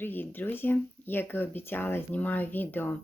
Привіт, друзі! Як і обіцяла, знімаю відео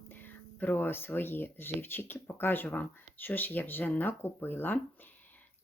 про свої живчики. Покажу вам, що ж я вже накупила,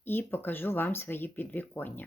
і покажу вам свої підвіконня.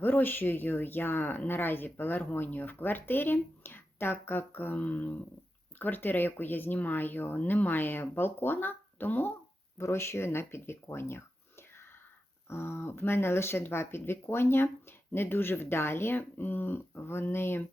Вирощую я наразі пеларгонію в квартирі, так як ем, квартира, яку я знімаю, не має балкона, тому вирощую на підвіконнях. В мене лише два підвіконня, не дуже вдалі. Вони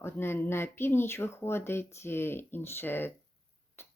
Одне на північ виходить, е, інше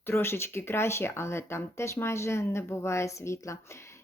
трошечки краще, але там теж майже не буває світла.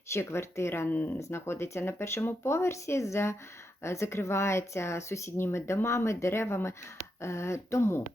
Ще квартира знаходиться на першому поверсі, е, закривається сусідніми домами, деревами. Е, Тому,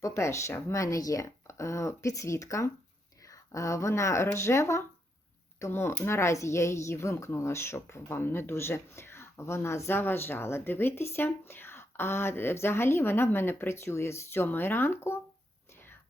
по-перше, в мене є е, підсвітка, Е, вона рожева, тому наразі я її вимкнула, щоб вам не дуже вона заважала дивитися. А взагалі вона в мене працює з 7 ранку,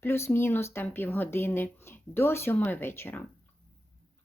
плюс-мінус там півгодини, до 7 вечора.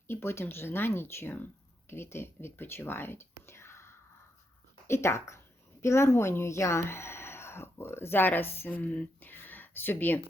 І потім вже на ніч квіти відпочивають. І так, піларгонію я зараз собі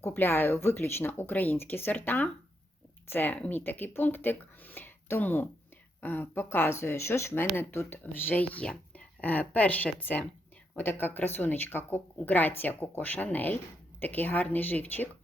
купляю виключно українські сорта. Це мій такий пунктик. Тому е, показую, що ж в мене тут вже є. Е, Перше це отака красунечка Грація Коко Шанель, такий гарний живчик.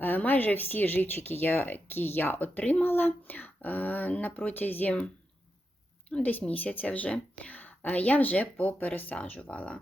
Е, Майже всі живчики, які я отримала е, на протязі ну, десь місяця вже, е, я вже попересаджувала.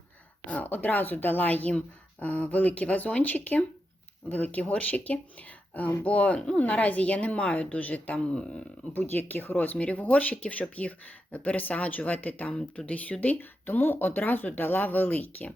Одразу дала їм великі вазончики, великі горщики. Е, Бо ну, наразі я не маю дуже там будь-яких розмірів горщиків, щоб їх пересаджувати там туди-сюди, тому одразу дала великі.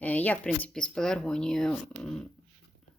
Е, Я, в принципі, з пеларгонією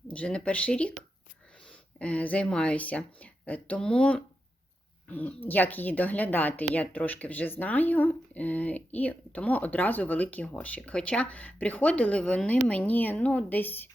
вже не перший рік е, займаюся, тому як її доглядати, я трошки вже знаю, і тому одразу великий горщик. Хоча приходили вони мені ну, десь.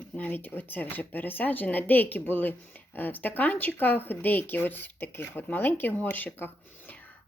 От Навіть оце вже пересаджене. Деякі були е, в стаканчиках, деякі ось в таких от маленьких горщиках,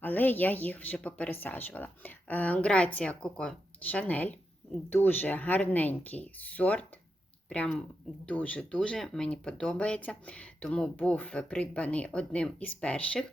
але я їх вже попересаджувала. Е, Грація Коко Шанель. Дуже гарненький сорт. Прям дуже-дуже мені подобається. Тому був придбаний одним із перших.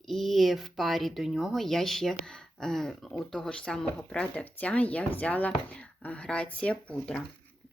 І в парі до нього я ще е, у того ж самого продавця я взяла Грація пудра.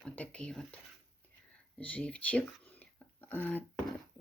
Отакий от живчик.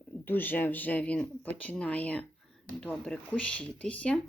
Дуже вже він починає добре кущитися.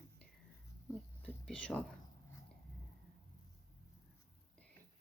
Тут пішов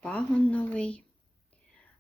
пагон новий.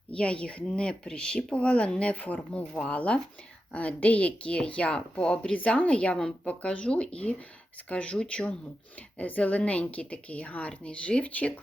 Я їх не прищіпувала, не формувала. Деякі я пообрізала, я вам покажу і скажу чому. Е, Зелененький такий гарний живчик.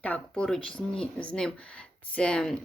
Так, поруч з ним це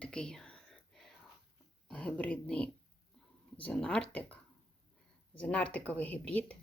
такий гібридний зонартик, зонартиковий гібрид.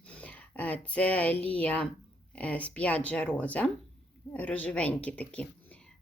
Е, Це Лія е, Сп'яджа Роза. Рожевенькі такі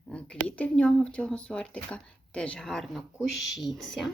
е, квіти в нього в цього сортика. Теж гарно кущиться.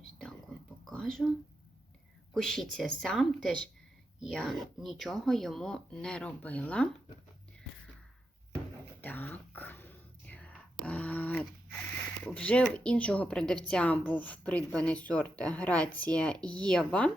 Ось так вам покажу. Кущиться сам, теж я нічого йому не робила. Так. Вже в іншого продавця був придбаний сорт Грація Єва.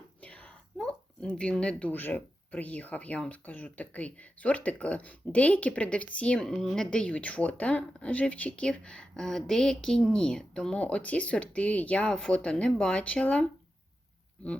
Ну, він не дуже приїхав, я вам скажу, такий сортик. Деякі продавці не дають фото живчиків, е, деякі ні. Тому оці сорти я фото не бачила,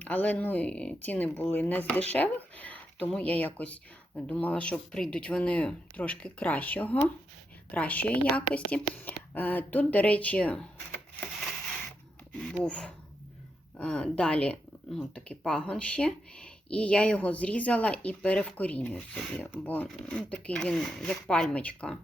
але ну, ціни були не з дешевих, тому я якось думала, що прийдуть вони трошки кращого, кращої якості. Е, Тут, до речі, був е, далі ну, такий пагон ще, і я його зрізала і перевкорінюю собі, бо ну, такий він, як пальмочка,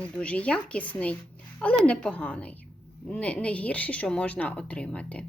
не дуже якісний, але непоганий. Не, не гірший, що можна отримати.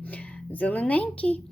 Зелененький,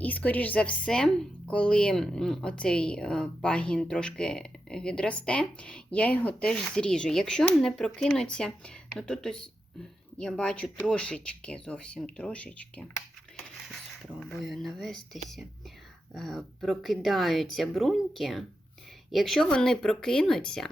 і, скоріш за все, коли оцей е, пагін трошки відросте, я його теж зріжу. Якщо не прокинуться, ну тут ось я бачу трошечки, зовсім трошечки. Спробую навестися. Е, Прокидаються бруньки, Якщо вони прокинуться,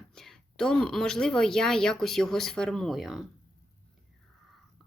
то, можливо, я якось його сформую.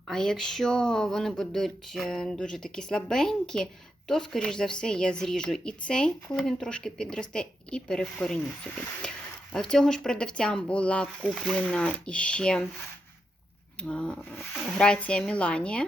А якщо вони будуть е, дуже такі слабенькі, то, скоріш за все, я зріжу і цей, коли він трошки підросте, і перевкоріню собі. В цього ж продавця була куплена іще е, Грація Міланія.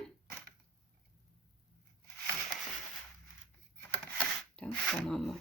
Так, по-моєму.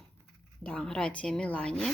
Да, Грація Міланія.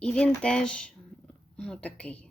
І він теж, ну, такий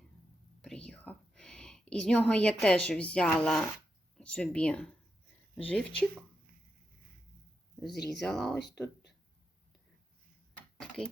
приїхав. І з нього я теж взяла собі живчик. Зрізала ось тут. Такий.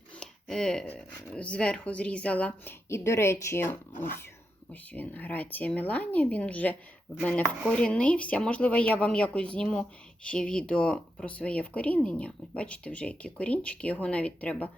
Е, зверху зрізала. І, до речі, ось, ось він, Грація Міланія, він вже в мене вкорінився. Можливо, я вам якось зніму ще відео про своє вкорінення. Бачите, вже які корінчики, його навіть треба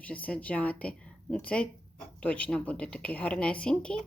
вже саджати. Ну, Це точно буде такий гарнесенький.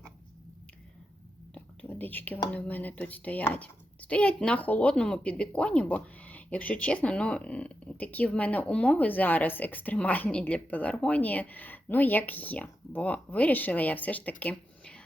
Так, водички вони в мене тут стоять. Стоять на холодному підвіконні, бо, якщо чесно, ну, такі в мене умови зараз екстремальні для пеларгонії, ну, як є. Бо вирішила я все ж таки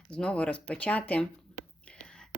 знову розпочати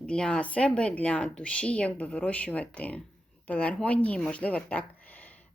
для себе, для душі, якби вирощувати пеларгонії. Можливо, так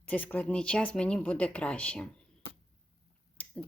в цей складний час мені буде краще.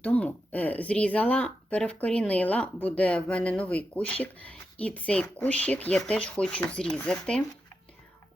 Тому е, зрізала, перевкорінила, буде в мене новий кущик. І цей кущик я теж хочу зрізати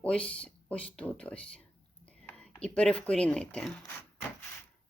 ось ось тут ось. І перевкорінити.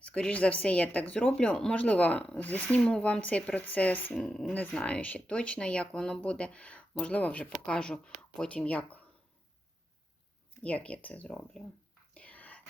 Скоріш за все, я так зроблю. Можливо, засніму вам цей процес. Не знаю ще точно, як воно буде. Можливо, вже покажу потім, як, як я це зроблю.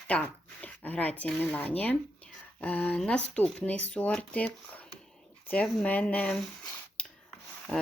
Так, Грація Міланія. Е, наступний сортик це в мене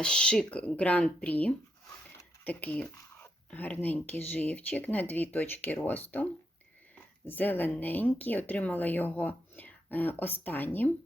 шик Гран-прі. Такий гарненький живчик на дві точки росту. Зелененький, отримала його е, останнім.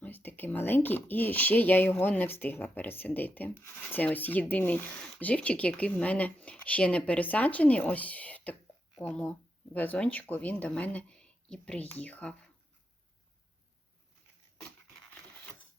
Ось такий маленький, і ще я його не встигла пересадити. Це ось єдиний живчик, який в мене ще не пересаджений. Ось в такому вазончику він до мене і приїхав.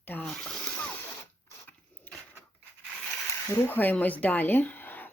Так, рухаємось далі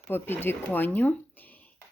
по підвіконню.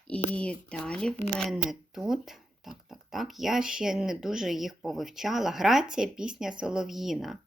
І далі в мене тут, так, так, так, я ще не дуже їх повивчала. Грація пісня Солов'їна.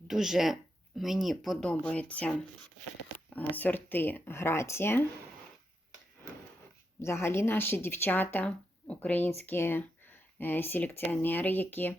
Дуже мені подобаються е, сорти Грація. Взагалі наші дівчата, українські е, селекціонери, які,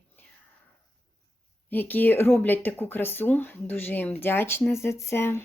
які роблять таку красу, дуже їм вдячна за це.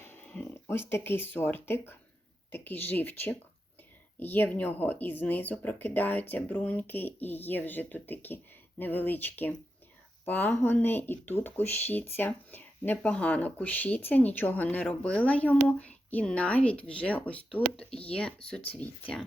Ось такий сортик, такий живчик. Є в нього і знизу прокидаються бруньки, і є вже тут такі невеличкі пагони, і тут кущиця. Непогано кущиця, нічого не робила йому, і навіть вже ось тут є суцвіття.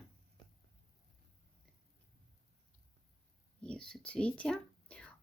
Є суцвіття.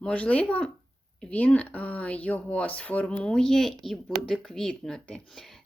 Можливо, він е, його сформує і буде квітнути.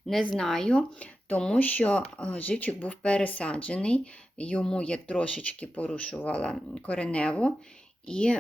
Не знаю, тому що е, живчик був пересаджений, йому я трошечки порушувала кореневу, і,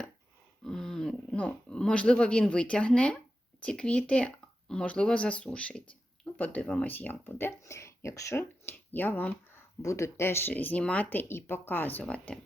ну, можливо, він витягне ці квіти, можливо, засушить. Ну, Подивимось, як буде, якщо я вам буду теж знімати і показувати.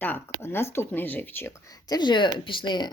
Так, наступний живчик. Це вже пішли е,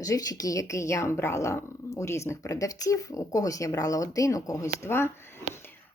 живчики, які я брала у різних продавців. У когось я брала один, у когось два.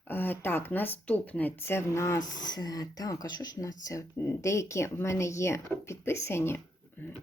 Е, Так, наступне це в нас. е, Так, а що ж у нас це? Деякі в мене є підписані,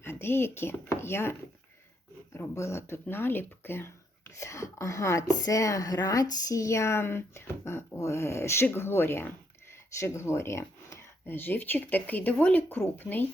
а деякі я робила тут наліпки. Ага, це Грація Шик Глорія. Шик Глорія. Живчик такий доволі крупний,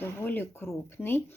доволі крупний,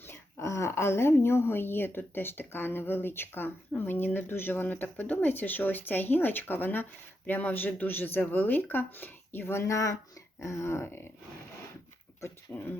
але в нього є тут теж така невеличка, ну, мені не дуже воно так подобається, що ось ця гілочка, вона прямо вже дуже завелика, і вона е,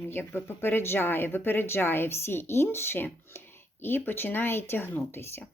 якби попереджає, випереджає всі інші і починає тягнутися.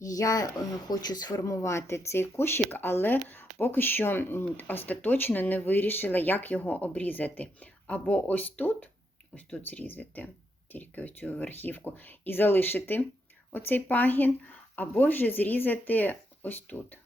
Я е, хочу сформувати цей кущик, але поки що остаточно не вирішила, як його обрізати. або ось тут, ось тут зрізати, тільки ось цю верхівку, і залишити оцей пагін, або вже зрізати ось тут,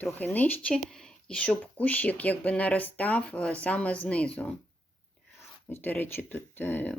трохи нижче, і щоб кущик якби наростав е, саме знизу. Ось, до речі, тут е,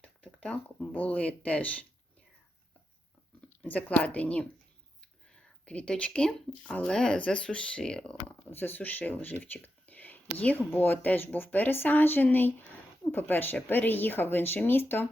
так, так, так, були теж закладені квіточки, але засушив, засушив живчик їх, бо теж був пересаджений. Ну, По-перше, переїхав в інше місто,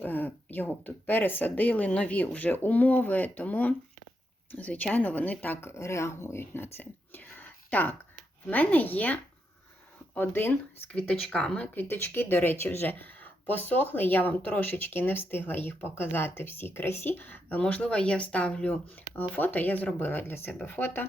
е, його тут пересадили, нові вже умови, тому, звичайно, вони так реагують на це. Так, в мене є один з квіточками. Квіточки, до речі, вже посохли. Я вам трошечки не встигла їх показати всій красі. Е, Можливо, я вставлю е, фото, я зробила для себе фото.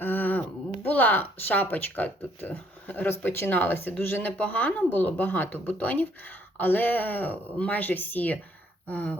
Е, Була шапочка, тут розпочиналася дуже непогано, було багато бутонів, але майже всі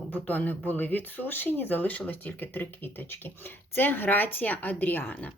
бутони були відсушені, залишилось тільки три квіточки. Це грація Адріана.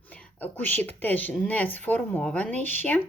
Кущик теж не сформований ще.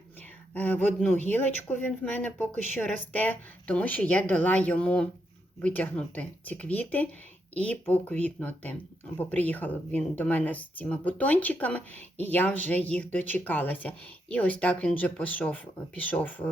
Е, В одну гілочку він в мене поки що росте, тому що я дала йому витягнути ці квіти і поквітнути. Бо приїхав він до мене з цими бутончиками, і я вже їх дочекалася. І ось так він вже пішов, пішов е,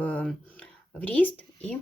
в ріст і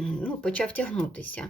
ну, почав тягнутися.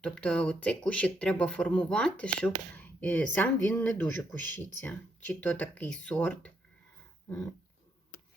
Тобто цей кущик треба формувати, щоб е, сам він не дуже кущиться. Чи то такий сорт.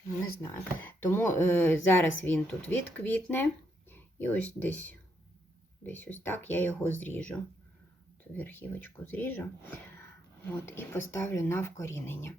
Не знаю. Тому е, зараз він тут відквітне. І ось десь, десь ось так я його зріжу. Цю верхівочку зріжу. От, і поставлю на вкорінення.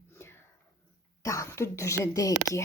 Так, тут вже деякі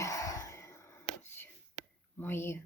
мої,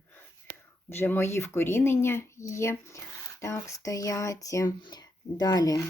вже мої вкорінення є. Так, стоять. Далі.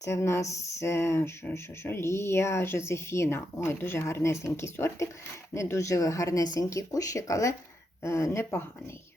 Це в нас е, що, що, що, Лія Жозефіна. Ой, дуже гарнесенький сортик, не дуже гарнесенький кущик, але е, непоганий.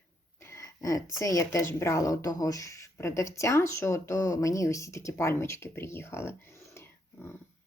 Е, Це я теж брала у того ж продавця, що то мені усі такі пальмочки приїхали.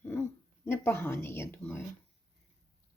Ну, непоганий, я думаю.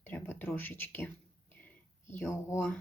Треба трошечки його.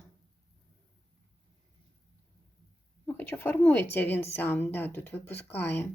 Ну, хоча формується він сам, да, тут випускає.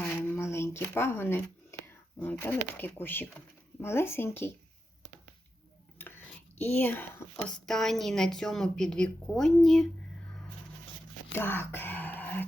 Випускає маленькі пагони. От, але такий кущик малесенький. І останній на цьому підвіконні. Так,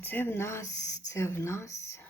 це в нас, це в нас.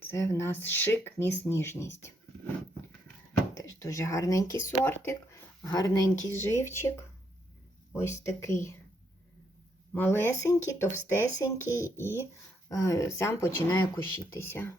Це в нас шик міс ніжність. Теж дуже гарненький сортик, гарненький живчик. Ось такий малесенький, товстесенький і е, сам починає кущитися.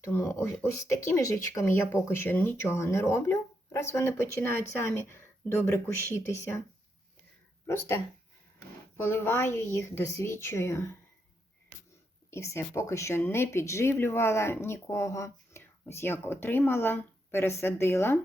Тому ось, ось такими живчиками я поки що нічого не роблю, раз вони починають самі добре кущитися. Просто поливаю їх, досвідчую. І все, поки що не підживлювала нікого. Ось як отримала, пересадила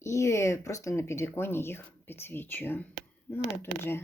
і просто на підвіконні їх підсвічую. Ну і тут же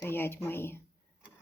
стоять мої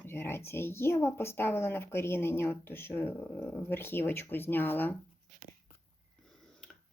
Грація Єва поставила на вкорінення, от ту, що е, верхівочку зняла.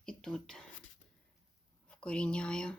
І тут вкоріняю.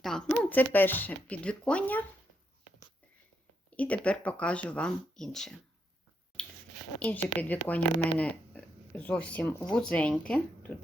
Так, ну це перше підвіконня. І тепер покажу вам інше. Інше підвіконня в мене зовсім вузеньке. Тут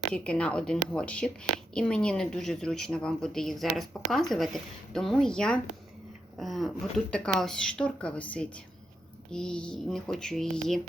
тільки на один горщик. І мені не дуже зручно вам буде їх зараз показувати, тому я, е, бо тут така ось шторка висить, і не хочу її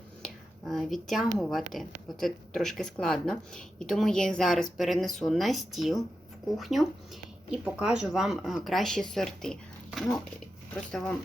е, відтягувати, бо це трошки складно. І тому я їх зараз перенесу на стіл в кухню і покажу вам е, кращі сорти. Ну, просто вам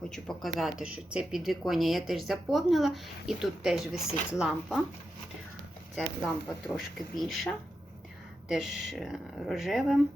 хочу показати, що це підвіконня я теж заповнила, і тут теж висить лампа. Ця лампа трошки більша, теж е, рожевим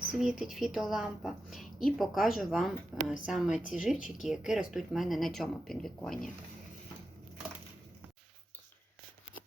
світить фітолампа. І покажу вам е, саме ці живчики, які ростуть в мене на цьому підвіконні.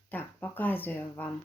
Так, показую вам,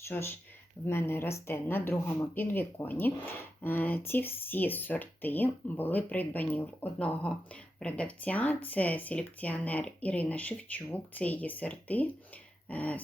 що ж в мене росте на другому підвіконні. Е, Ці всі сорти були придбані в одного продавця. Це селекціонер Ірина Шевчук, це її сорти,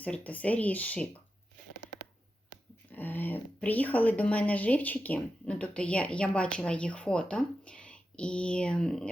сорти серії Шик. Е, Приїхали до мене живчики, ну тобто я, я бачила їх фото, і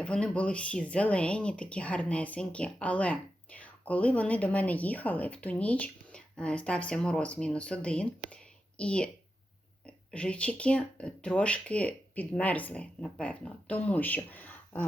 вони були всі зелені, такі гарнесенькі. Але коли вони до мене їхали, в ту ніч е, стався мороз мінус один, і живчики трошки підмерзли, напевно, тому що е,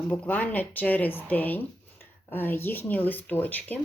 буквально через день їхні листочки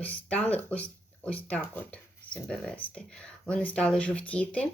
стали ось, ось так от себе вести. Вони стали жовтіти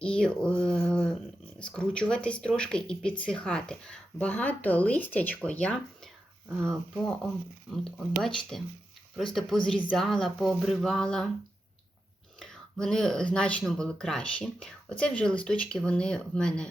і е, скручуватись трошки і підсихати. Багато листячко я е, по, от, от бачите, просто позрізала, пообривала. Вони значно були кращі. Оце вже листочки вони в мене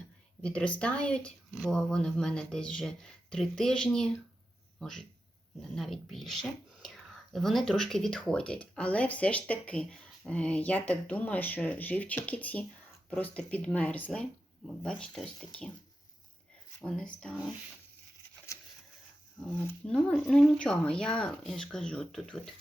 відростають, бо вони в мене десь вже три тижні, може навіть більше. Вони трошки відходять. Але все ж таки, я так думаю, що живчики ці просто підмерзли. Бачите, ось такі вони стали. От. Ну, ну нічого, я, я ж кажу, тут от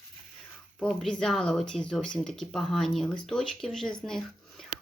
пообрізала оці зовсім такі погані листочки вже з них,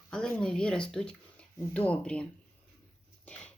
але нові ростуть добрі.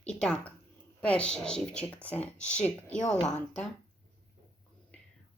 І так, перший живчик це шик Іоланта.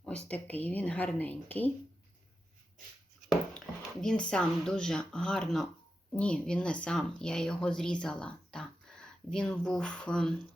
Ось такий він гарненький. Він сам дуже гарно, ні, він не сам, я його зрізала. Так. Він був ем,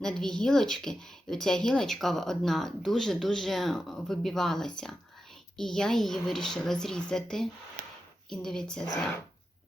на дві гілочки, і оця гілочка одна дуже-дуже вибивалася. І я її вирішила зрізати. І дивіться, за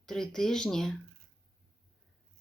три тижні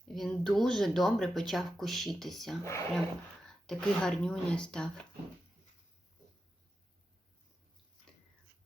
він дуже добре почав кущитися. Прям такий гарнюня став.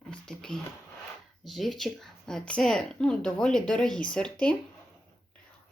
Ось такий живчик. Е, Це ну, доволі дорогі сорти,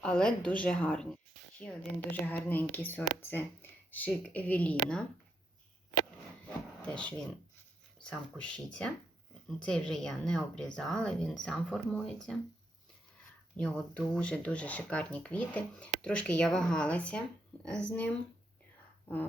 але дуже гарні. Ще один дуже гарненький сорт це шик Евеліна. Теж він сам кущиться. Цей вже я не обрізала, він сам формується. В нього дуже-дуже шикарні квіти. Трошки я вагалася з ним,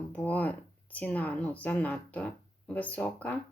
бо ціна ну, занадто висока.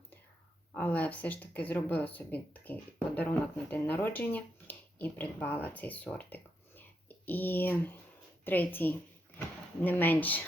Але все ж таки зробила собі такий подарунок на день народження і придбала цей сортик. І третій, не менш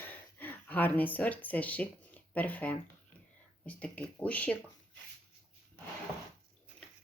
гарний сорт це шик перфе. Ось такий кущик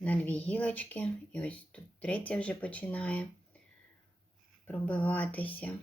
на дві гілочки. І ось тут третя вже починає пробиватися.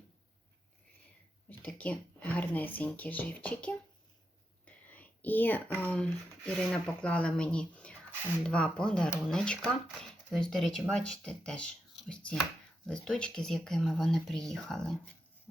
Ось такі гарнесенькі живчики. І е, Ірина поклала мені два подаруночка. Ось, до речі, бачите, теж ось ці листочки, з якими вони приїхали.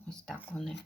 Ось так вони.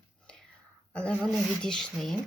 Але вони відійшли,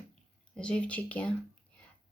живчики.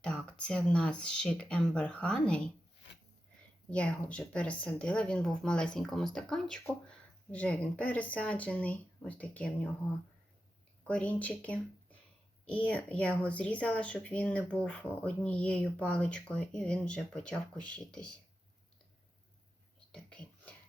Так, це в нас шик Ember Honey. Я його вже пересадила. Він був в малесенькому стаканчику. Вже він пересаджений. Ось такі в нього корінчики. І я його зрізала, щоб він не був однією паличкою, і він вже почав кущитись. Ось такий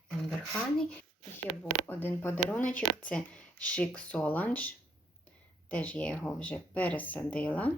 емберханий. І ще був один подаруночок це шик Соланж. Теж я його вже пересадила.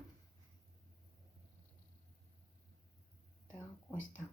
Так, ось так.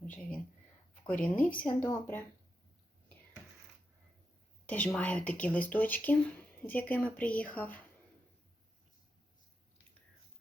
Вже він вкорінився добре. Теж маю такі листочки, з якими приїхав.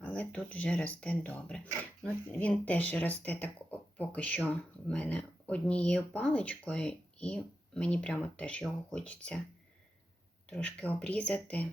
Але тут вже росте добре. Ну, Він теж росте так поки що в мене однією паличкою, і мені прямо теж його хочеться трошки обрізати.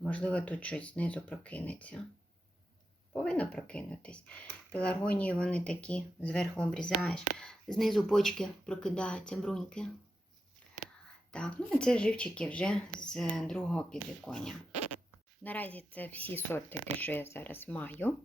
Можливо, тут щось знизу прокинеться. Повинно прокинутись. Пеларгонії вони такі, зверху обрізаєш, знизу почки прокидаються бруньки. Так, ну це живчики вже з другого підвіконня. Наразі це всі сортики, що я зараз маю.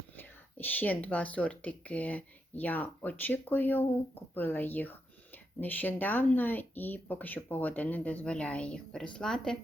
Ще два сортики я очікую, купила їх нещодавно і поки що погода не дозволяє їх переслати.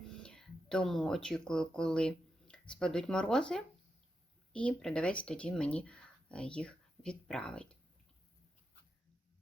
Тому очікую, коли спадуть морози, і продавець тоді мені е, їх відправить.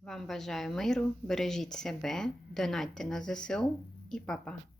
Вам бажаю миру, бережіть себе, донатьте на ЗСУ і па-па!